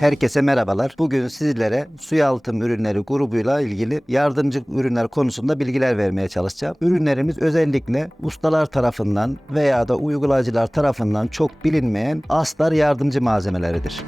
Herkese merhabalar. Bugün sizlere su yalıtım ürünleri grubuyla ilgili yardımcı ürünler konusunda bilgiler vermeye çalışacağım. Ürünlerimiz özellikle ustalar tarafından veya da uygulayıcılar tarafından çok bilinmeyen astar yardımcı malzemeleridir.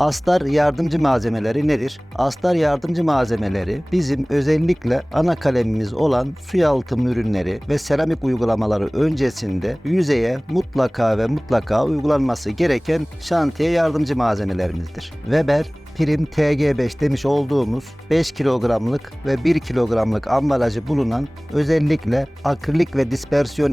Astar yardımcı malzemeleri nedir? Astar yardımcı malzemeleri bizim özellikle ana kalemimiz olan su yalıtım ürünleri ve seramik uygulamaları öncesinde yüzeye mutlaka ve mutlaka uygulanması gereken şantiye yardımcı malzemelerimizdir. Weber Prim TG5 demiş olduğumuz 5 kilogramlık ve 1 kilogramlık ambalajı bulunan özellikle akrilik ve dispersiyon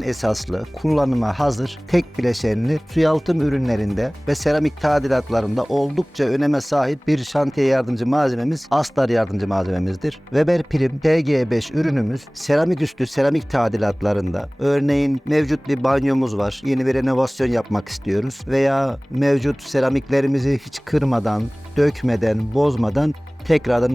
esaslı kullanıma hazır tek bileşenli su yalıtım ürünlerinde ve seramik tadilatlarında oldukça öneme sahip bir şantiye yardımcı malzememiz Astar yardımcı malzememizdir. Weber Prim TG5 ürünümüz seramik üstü seramik tadilatlarında örneğin mevcut bir banyomuz var yeni bir renovasyon yapmak istiyoruz veya mevcut seramiklerimizi hiç kırmadan dökmeden, bozmadan tekrardan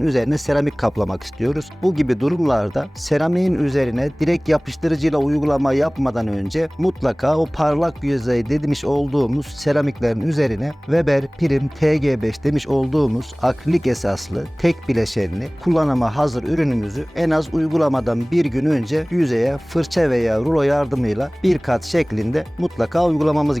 üzerine seramik kaplamak istiyoruz. Bu gibi durumlarda seramiğin üzerine direkt yapıştırıcıyla uygulama yapmadan önce mutlaka o parlak yüzey demiş olduğumuz seramiklerin üzerine Weber Prim TG5 demiş olduğumuz akrilik esaslı tek bileşenli kullanıma hazır ürünümüzü en az uygulamadan bir gün önce yüzeye fırça veya rulo yardımıyla bir kat şeklinde mutlaka uygulamamız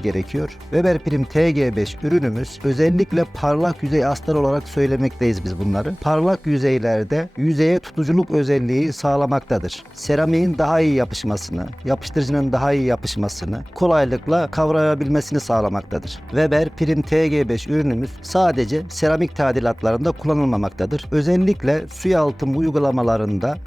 gerekiyor. Weber Prim TG5 ürünümüz özellikle parlak yüzey astar olarak söylemekteyiz biz bunları. Parlak yüzeylerde yüzeye tutuculuk özelliği sağlamaktadır. Seramiğin daha iyi yapışmasını, yapıştırıcının daha iyi yapışmasını, kolaylıkla kavrayabilmesini sağlamaktadır. Weber Prim TG5 ürünümüz sadece seramik tadilatlarında kullanılmamaktadır. Özellikle su yalıtım uygulamalarında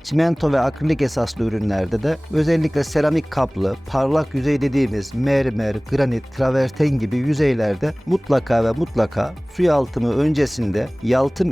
çimento ve akrilik esaslı ürünlerde de özellikle seramik kaplı, parlak yüzey dediğimiz mermer, granit, traverten gibi yüzeylerde mutlaka ve mutlaka su yalıtımı öncesinde yalıtım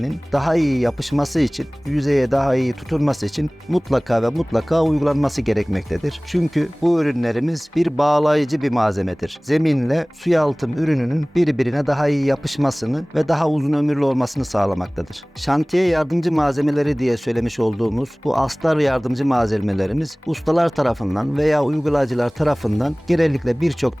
ürünlerinin daha iyi yapışması için, yüzeye daha iyi tutunması için mutlaka ve mutlaka uygulanması gerekmektedir. Çünkü bu ürünlerimiz bir bağlayıcı bir malzemedir. Zeminle su yalıtım ürününün birbirine daha iyi yapışmasını ve daha uzun ömürlü olmasını sağlamaktadır. Şantiye yardımcı malzemeleri diye söylemiş olduğumuz bu astar yardımcı malzemelerimiz ustalar tarafından veya uygulayıcılar tarafından genellikle birçok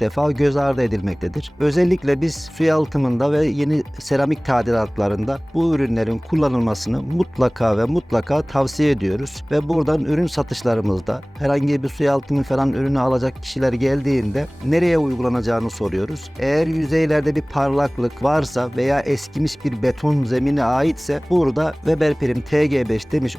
defa göz ardı edilmektedir. Özellikle biz su yalıtımında ve yeni seramik tadilatlarında bu ürünlerin kullanılmasını mutlaka ve mutlaka tavsiye ediyoruz ve buradan ürün satışlarımızda herhangi bir su yalıtımı falan ürünü alacak kişiler geldiğinde nereye uygulanacağını soruyoruz. Eğer yüzeylerde bir parlaklık varsa veya eskimiş bir beton zemine aitse burada Weber Prim TG5 demiş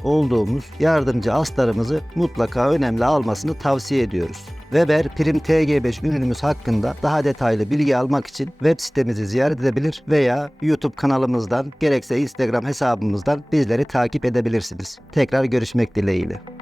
olduğumuz yardımcı astarımızı mutlaka önemli almasını tavsiye ediyoruz. Weber Prim TG5 ürünümüz hakkında daha detaylı bilgi almak için web sitemizi ziyaret edebilir veya YouTube kanalımızdan gerekse Instagram hesabımızdan bizleri takip edebilirsiniz. Tekrar görüşmek dileğiyle.